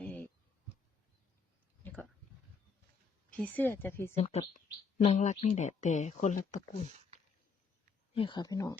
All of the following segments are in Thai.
ให้แล้วก็ผีเสื้อจะผีเสื้อกับนางรักนี่แหละแต่คนละตระกูลนี่ค่ะพี่น้อง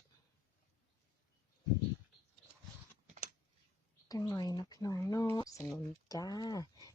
จังหน่อยนะพี่น้องเนาะสนุนจ้า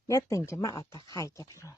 เนี่ยตึงจะมาเอาตะไคร่จ้ะพี่น้อง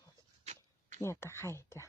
เนี่ยตะไคร่จ้ะ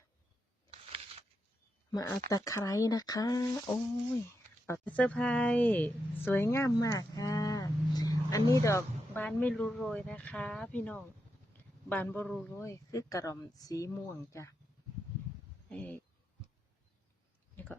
มาเอาตะไคร้นะคะ โอ้ยเอาเซอร์ไพรส์สวยงามมากค่ะ อันนี้ดอก บานไม่รู้โรยนะคะ พี่น้องบานบรูโรยคือกระหล่ำสีม่วงจ้ะเอ้นี่ก็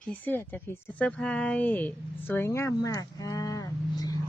ผีเสื้อจะผีเสื้อเซอร์ไพรส์สวยงามมากค่ะ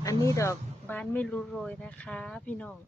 อันนี้ดอกบานไม่รู้โรยนะคะ พี่น้อง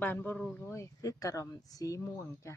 บานบรูโรยคือกระหล่ำสีม่วงจ้ะ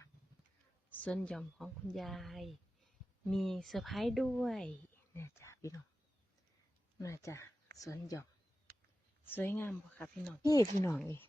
ส่วนหย่อมของคุณยาย มีเซอร์ไพรส์ด้วยเนี่ยจ้ะพี่น้องน่าจะสวนหย่อม สวยงามบ่ค่ะพี่น้องพี่พี่น้องนี่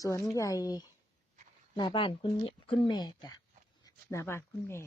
สวนใหญ่หน้าบ้านคุณคุณแม่จ้ะหน้าบ้านคุณแม่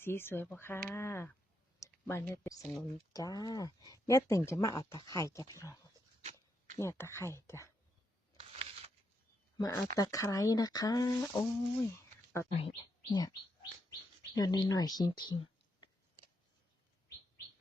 สีสวยบ่ค่ะบ้านเนี่ยเป็นสนุนจ้าเนี่ยตึงจะมาเอาตะไคร่จ้ะพี่น้องเนี่ยตะไคร่จ้ะมาเอาตะไคร้นะคะ โอ้ยเอาหนเนี่ยเดี๋ยวนี้หน่อยคิงคิง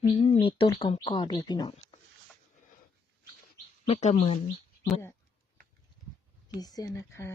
มมีต้นกอมกอด้วยพี่น้อง ไม่ก็เหมือนเหมือนผีเสื้อนะคะ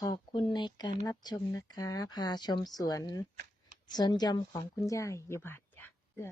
ขอบคุณในการรับชมนะคะ พาชมสวนสวนยำของคุณย่ายอยู่บาทจ้ะเสื้อ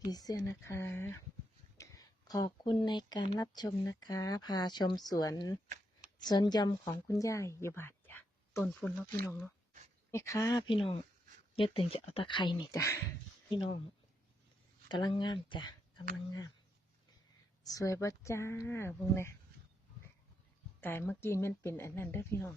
ผีเสื้อนะคะ ขอบคุณในการรับชมนะคะ พาชมสวนสวนยำของคุณย่ายอยู่บาทจ้ะต้นฟุ้นเนาะพี่น้องเนาะนี่ค่ะพี่น้องเดี๋ยวตึงจะเอาตะไคร้นี่จ้ะพี่น้องกำลังงามจ้ะกำลังงาม สวยบ่จ้าพวกเนี่ยกายเมื่อกี้มันเป็นอันนั้นเด้อพี่น้อง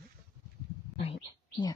หน่อยเนี่ย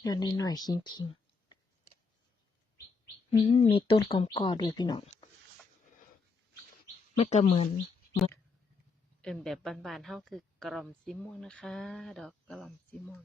เดี๋ยวนี้หน่อยคิงคิงๆอืมมีต้นกอมกอด้วยพี่น้องไม่ก็เหมือนเหมือนเอินแบบบานๆเฮาคือกล่อมสีม่วงนะคะ ดอกกล่อมสีม่วง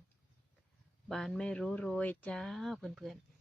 บานไม่รู้โรยจ้าเพื่อนๆ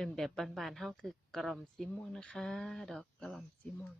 เอินแบบบานๆเฮาคือกล่อมสีม่วงนะคะ ดอกกล่อมสีม่วง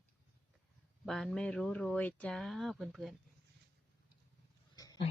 บานไม่รู้โรยจ้าเพื่อนๆหน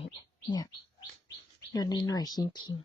เนี่ยเดี๋ยวนี้หน่อยคิงคิง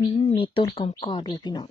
มมีต้นกอมกอด้วยพี่น้อง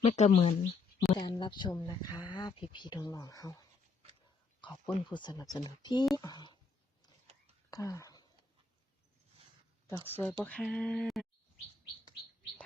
ไม่ก็เหมือนมือนการรับชมนะคะ พี่พี่ๆน้องๆเฮาขอบคุณผู้สนับสนุนพี่ค่ะดอกสวยปะค่ะ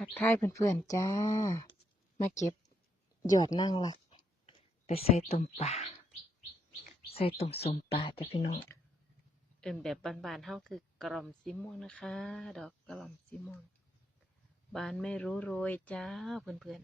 ทักทายเพื่อนๆจ้า มาเก็บยอดนั่งรัก ไปใส่ต้มปลาใส่ต้มสมปลาจ้ะพี่น้อง เอินแบบบานๆเฮาคือกล่อมสีม่วงนะคะ ดอกกล่อมสีม่วง บานไม่รู้โรยจ้าเพื่อน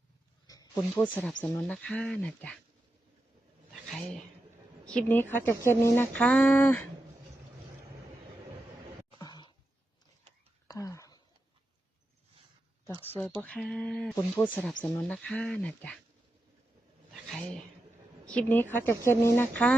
ๆ คุณผู้สนับสนุนนะคะนะจ๊ะถ้าใครคลิปนี้เขาจบแค่นี้นะคะอ๋อค่ะ ดอกสวยปะค่ะคุณผู้สนับสนุนนะคะนะจ๊ะถ้าใครคลิปนี้เขาจบแค่นี้นะคะ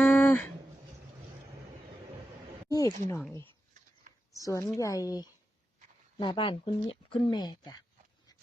นี่พี่น้องนี่สวนใหญ่หน้าบ้านคุณคุณแม่จ้ะ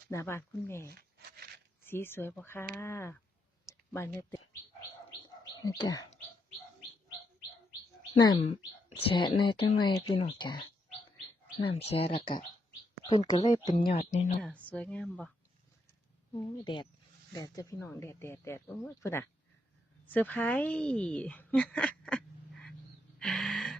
หน้าบ้านคุณแม่ สีสวยปะค่ะบ้านเนี่ยเต็มนี่จ้ะน้ำแฉะในจังไรพี่น้องจ้ะน้ำแฉะแล้วก็ เพิ่นก็เลยเป็นยอดนี่เนาะสวยงามบ่โอ้ยแดด แดดจะพี่น้องแดดแดดแดดโอ้ยเพิ่นอะเซอร์ไพรส์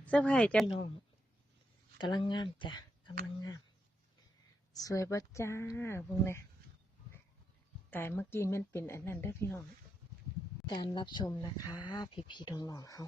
เซอร์ไพรส์จ้ะพี่น้องกำลังงามจ้ะกำลังงาม สวยบ่จ้าพวกเนี่ยกายเมื่อกี้มันเป็นอันนั้นเด้อพี่น้องการรับชมนะคะ พี่พี่ๆน้องเฮา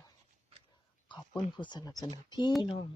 ขอบคุณผู้สนับสนุนพี่น้อง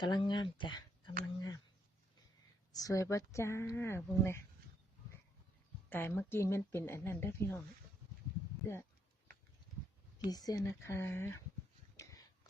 กำลังงามจ้ะกำลังงาม สวยบ่จ้าพวกเนี่ยกายเมื่อกี้มันเป็นอันนั้นเด้อพี่น้องเสื้อผีเสื้อนะคะ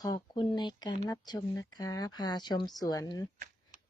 ขอบคุณในการรับชมนะคะ พาชมสวน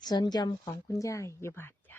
สวนยำของคุณย่ายอยู่บาทจ้ะ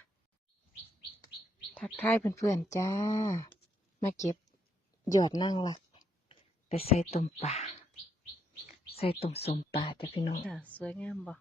ทักทายเพื่อนๆจ้า มาเก็บยอดนั่งรัก ไปใส่ต้มปลาใส่ต้มสมปลาจ้ะพี่น้องสวยงามบ่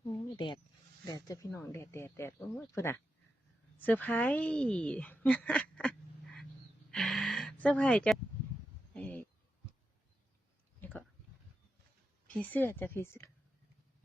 โอ้ยแดด แดดจะพี่น้องแดดแดดแดดโอ้ยเพื่อนอะเซอร์ไพรส์เสื้อผ้าจะไอ้นี่ก็ผีเสื้อจะผีเสื้อ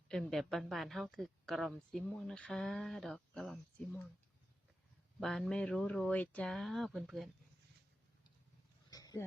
เอินแบบบานๆเท่าคือกล่อมสีม่วงนะคะ ดอกกล่อมสีม่วง บานไม่รู้โรยจ้าเพื่อนๆเสื้อ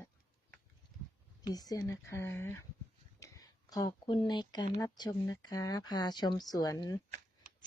ผีเสื้อนะคะ ขอบคุณในการรับชมนะคะ พาชมสวน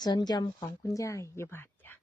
ส่วนยำของคุณยายอยู่บาทจ้ะ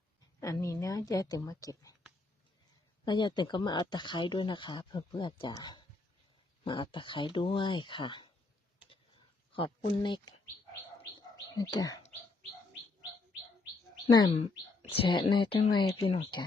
อันนี้เนี่ยยายถึงมาเก็บแล้วยายถึงก็มาเอาตะไคร้ด้วยนะคะ เพื่อเพื่อจะมาเอาตะไคร้ด้วยค่ะ ขอบคุณในนี่จ้ะน้ำแช่ในจังไรพี่น้องจ้ะ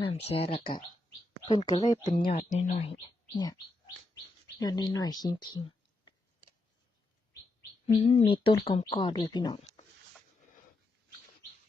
น้ำแช่แล้วก็เพิ่นก็เลยเป็นยอดน้อยๆเนี่ยยอดน้อยๆคิงๆมีต้นกอมกอด้วยพี่น้อง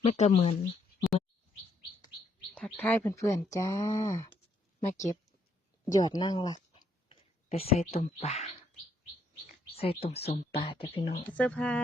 ไม่ก็เหมือนเหมือน ทักทายเพื่อนๆจ้า มาเก็บยอดนั่งรัก ไปใส่ต้มปลาใส่ต้มสมปลาจ้ะพี่น้องเสื้อผ้า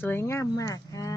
สวยงามมากค่ะ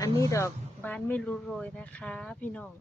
อันนี้ดอกบานไม่รู้โรยนะคะ พี่น้อง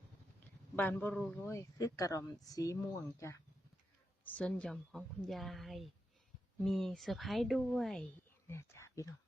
บานบรูโรยคือกระหล่ำสีม่วงจ้ะ ส่วนหย่อมของคุณยาย มีเซอร์ไพรส์ด้วยเนี่ยจ้ะพี่น้อง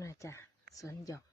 น่าจะสวนหย่อม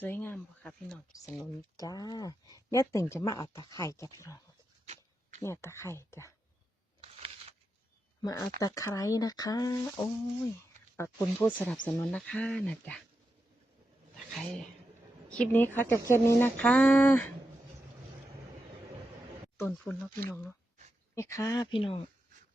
สวยงามปะคะพี่น้องสนุนจ้าเนี่ยตึงจะมาเอาตะไคร่จ้ะพี่น้องเนี่ยตะไคร่จ้ะมาเอาตะไคร้นะคะ โอ้ยขอบคุณผู้สนับสนุนนะคะนะจ๊ะตะไคร้คลิปนี้เขาจะแค่นี้นะคะต้นฟุนเนาะพี่น้องเนาะนี่ค่ะพี่น้อง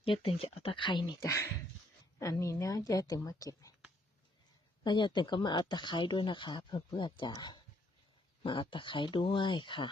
ยายตึงจะเอาตะไคร้นี่จ้ะอันนี้เนี่ยยายตึงมาเก็บ แล้วยายตึงก็มาเอาตะไคร้ด้วยนะคะ เพื่อนเพื่อจะมาเอาตะไคร้ด้วยค่ะ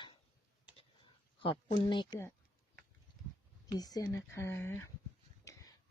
ขอบคุณในเกลือพีเสื้อนะคะ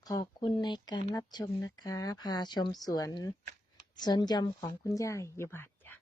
ขอบคุณในการรับชมนะคะ พาชมสวนสวนยำของคุณยายอยู่บาทจ้ะ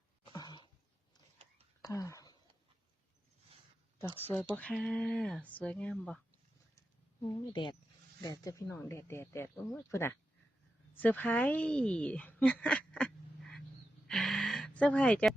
ก็ดอกสวยปะค่ะ สวยงามบ่โอ้แดด แดดจะพี่น้องแดดแดดแดดโอ้ยพุ่นอะ เซอร์ไพรส์เซอร์ไพรส์จะ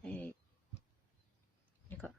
ไอ้นี่ก็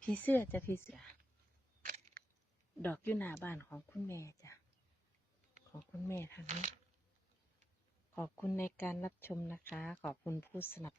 ผีเสื้อจะผีเสื้อ ดอกอยู่หน้าบ้านของคุณแม่จ้ะ ของคุณแม่ทางนี้ ขอบคุณในการรับชมนะคะ ขอบคุณผู้สนับ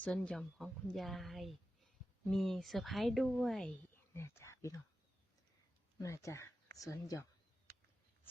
ส่วนหย่อมของคุณยาย มีเซอร์ไพรส์ด้วยเนี่ยจ้ะพี่น้องน่าจะสวนหย่อม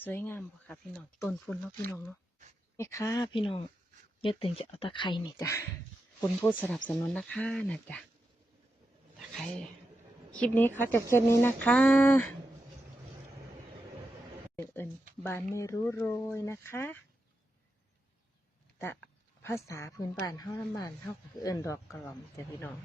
สวยงามปะคะพี่น้องต้นฟุนเนาะพี่น้องเนาะนี่ค่ะพี่น้องยายตึงจะเอาตะไคร้นี่จ้ะคุณผู้สนับสนุนนะคะนะจ้ะตะไคร้คลิปนี้เขาจะแค่นี้นะคะเอิญบานไม่รู้โรยนะคะแต่ภาษาพื้นบ้านเฮาน้ำบานเฮาก็คือเอิญดอกกระหล่อมจ้ะพี่น้อง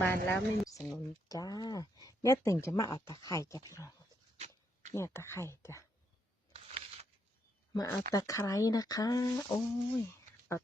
บานแล้วไม่มีสนุนจ้าเนี่ยตึงจะมาเอาตะไคร่จ้ะพี่น้องเนี่ยตะไคร่จ้ะ มาเอาตะไคร้นะคะ โอ้ย เอา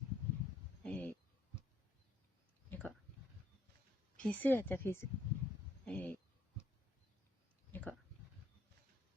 ไอ้นี่ก็ผีเสื้อจะผีเสื้อไอ้นี่ก็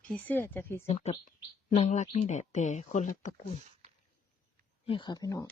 ผีเสื้อจะผีเสื้อกับนางรักนี่แหละแต่คนละตระกูล นี่ค่ะพี่น้อง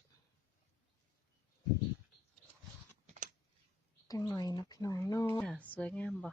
จังหน่อยนะพี่น้องเนาะอะสวยงามบ่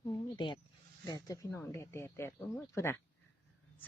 โอ้ยแดด แดดจะพี่น้องแดดแดดแดดโอ้ยพุ่นอะ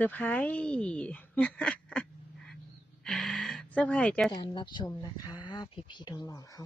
ซอร์ไพรส์เซอร์ไพรส์จะการรับชมนะคะ พี่พี่ๆน้องเขา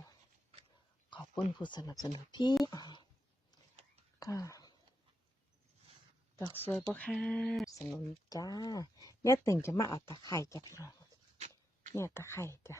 ขอบคุณผู้สนับสนุนพี่อ๋อก็ดอกสวยปะค่ะสนุนจ้าเนี่ยตึงจะมาเอาตะไคร่จ้ะพี่น้องเนี่ยตะไคร่จ้ะ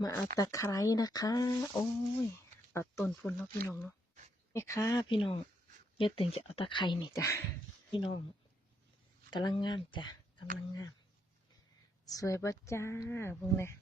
มาเอาตะไคร้นะคะ โอ้ยเอาต้นฟุนเนาะพี่น้องเนาะนี่ค่ะ พี่น้องยายตึงจะเอาตะไคร้นี่จ้ะพี่น้อง กำลังงามจ้ะกำลังงาม สวยบ่จ้าพวกเนี่ย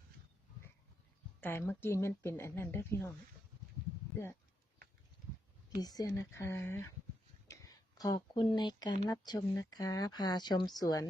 กายเมื่อกี้มันเป็นอันนั้นเด้พี่น้องเสื้อผีเสื้อนะคะ ขอบคุณในการรับชมนะคะ พาชมสวน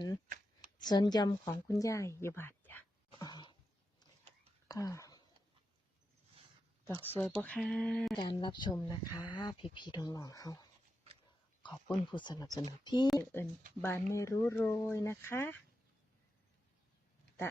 สวนยำของคุณยายอยู่บาทจ้ะค่ะดอกสวยปะค่ะการรับชมนะคะ พี่พี่ๆน้องๆเขา อบคุณผู้สนับสนุนพี่เอิญบานไม่รู้โรยนะคะ แต่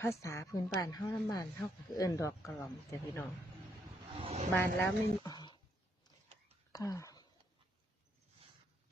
ภาษาพื้นบ้านเฮาน้ำบานเฮาก็คือเอิญดอกกระหล่อมจ้ะพี่น้องบานแล้วไม่มีอ๋อค่ะ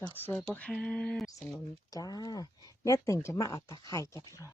ดอกสวยปะค่ะสนุนจ้าเนี่ยตึงจะมาเอาตะไคร่จ้ะพี่น้อง